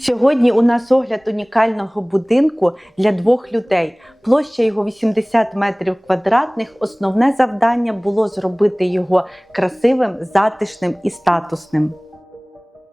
Сьогодні у нас огляд унікального будинку для двох людей. Площа його 80 метрів квадратних. Основне завдання було зробити його красивим, затишним і статусним.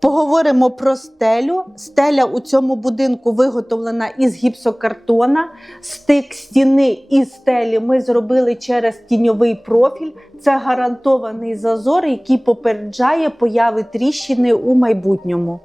Поговоримо про стелю. Стеля у цьому будинку виготовлена із гіпсокартона. Стик стіни і стелі ми зробили через тіньовий профіль. Це гарантований зазор, який попереджає появи тріщини у майбутньому.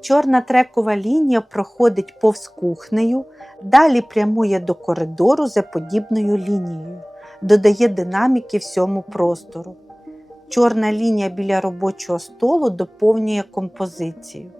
Чорна трекова лінія проходить повз кухнею, далі прямує до коридору за подібною лінією, додає динаміки всьому простору. Чорна лінія біля робочого столу доповнює композицію.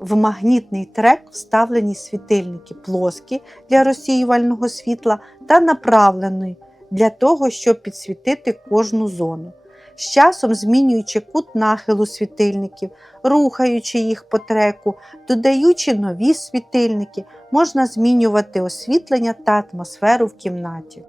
В магнітний трек вставлені світильники плоскі для розсіювального світла та направлені для того, щоб підсвітити кожну зону. З часом змінюючи кут нахилу світильників, рухаючи їх по треку, додаючи нові світильники, можна змінювати освітлення та атмосферу в кімнаті.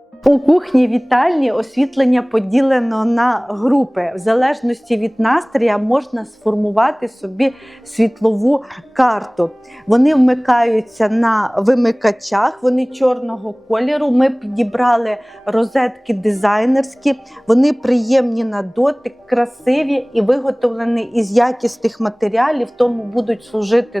У кухні вітальні освітлення поділено на групи. В залежності від настрія можна сформувати собі світлову карту. Вони вмикаються на вимикачах, вони чорного кольору. Ми підібрали розетки дизайнерські, вони приємні на дотик, красиві і виготовлені із якісних матеріалів, тому будуть служити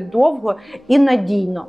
довго і надійно.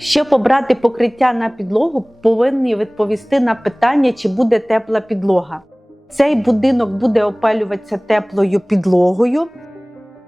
Щоб обрати покриття на підлогу, повинні відповісти на питання, чи буде тепла підлога. Цей будинок буде опалюватися теплою підлогою,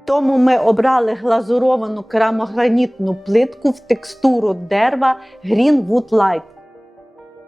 тому ми обрали глазуровану керамогранітну плитку в текстуру дерева Green Wood Light.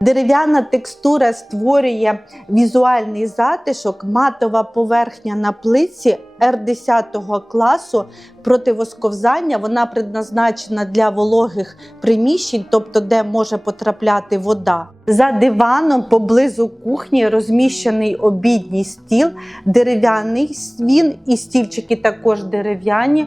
Дерев'яна текстура створює візуальний затишок, матова поверхня на плитці R10 класу противосковзання. Вона предназначена для вологих приміщень, тобто де може потрапляти вода. За диваном поблизу кухні розміщений обідній стіл, дерев'яний він і стільчики також дерев'яні.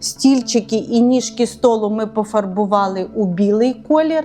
Стільчики і ніжки столу ми пофарбували у білий колір.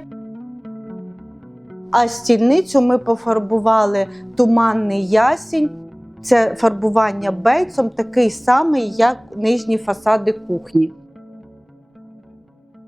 А стільницю ми пофарбували туманний ясінь. Це фарбування бейцом, такий самий, як нижні фасади кухні.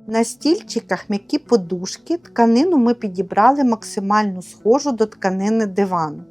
На стільчиках м'які подушки, тканину ми підібрали максимально схожу до тканини дивану.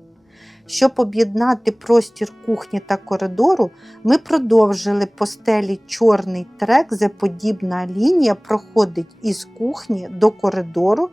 Щоб об'єднати простір кухні та коридору, ми продовжили по стелі чорний трек, де подібна лінія проходить із кухні до коридору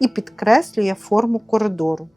і підкреслює форму коридору.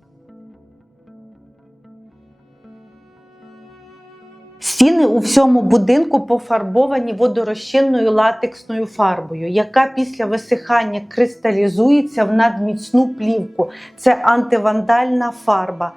Стіни у всьому будинку пофарбовані водорозчинною латексною фарбою, яка після висихання кристалізується в надміцну плівку. Це антивандальна фарба.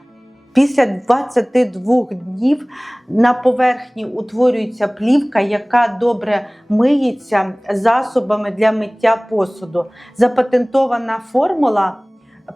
Після 22 днів на поверхні утворюється плівка, яка добре миється засобами для миття посуду. Запатентована формула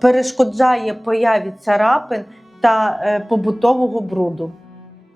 перешкоджає появі царапин та е, побутового бруду.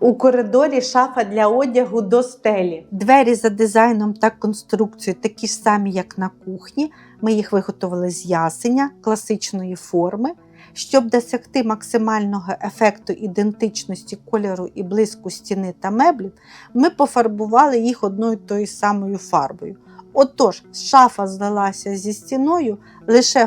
У коридорі шафа для одягу до стелі. Двері за дизайном та конструкцією такі ж самі, як на кухні. Ми їх виготовили з ясеня класичної форми. Щоб досягти максимального ефекту ідентичності кольору і блиску стіни та меблів, ми пофарбували їх одною тою самою фарбою. Отож, шафа здалася зі стіною, лише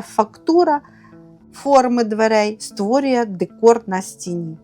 фактура форми дверей створює декор на стіні.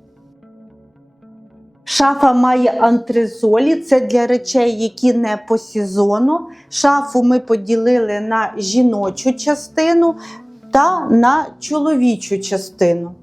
Шафа має антрезолі, це для речей, які не по сезону. Шафу ми поділили на жіночу частину та на чоловічу частину.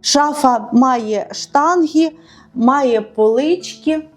Шафа має штанги, має полички.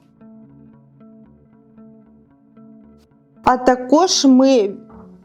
А також ми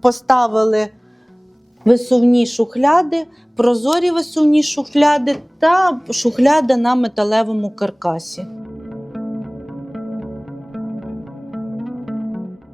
поставили висувні шухляди, прозорі висувні шухляди та шухляда на металевому каркасі.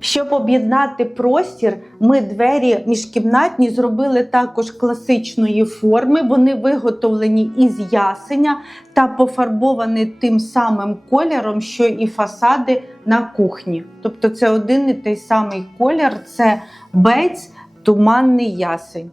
Щоб об'єднати простір, ми двері міжкімнатні зробили також класичної форми. Вони виготовлені із ясеня та пофарбовані тим самим кольором, що і фасади на кухні. Тобто це один і той самий колір це бець, туманний ясень.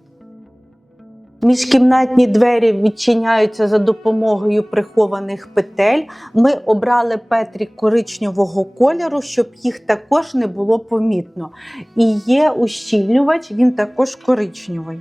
Міжкімнатні двері відчиняються за допомогою прихованих петель. Ми обрали Петрі коричневого кольору, щоб їх також не було помітно. І є ущільнювач, він також коричневий.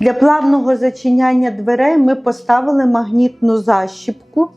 Для плавного зачиняння дверей ми поставили магнітну защіпку.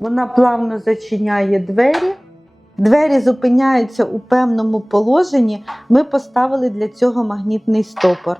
Вона плавно зачиняє двері. Двері зупиняються у певному положенні. Ми поставили для цього магнітний стопор.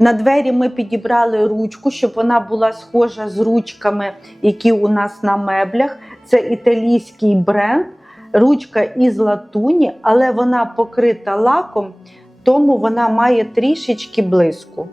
На двері ми підібрали ручку, щоб вона була схожа з ручками, які у нас на меблях. Це італійський бренд, ручка із латуні, але вона покрита лаком, тому вона має трішечки блиску.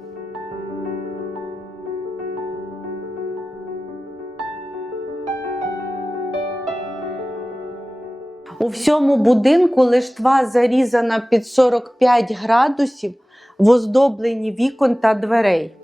У всьому будинку лиштва зарізана під 45 градусів в оздобленні вікон та дверей.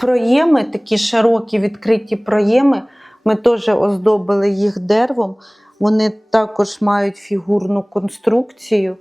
Проєми, такі широкі відкриті проєми, ми теж оздобили їх деревом. Вони також мають фігурну конструкцію,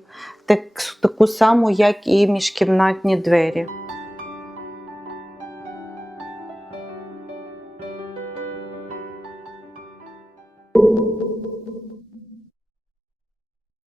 так, таку саму, як і міжкімнатні двері.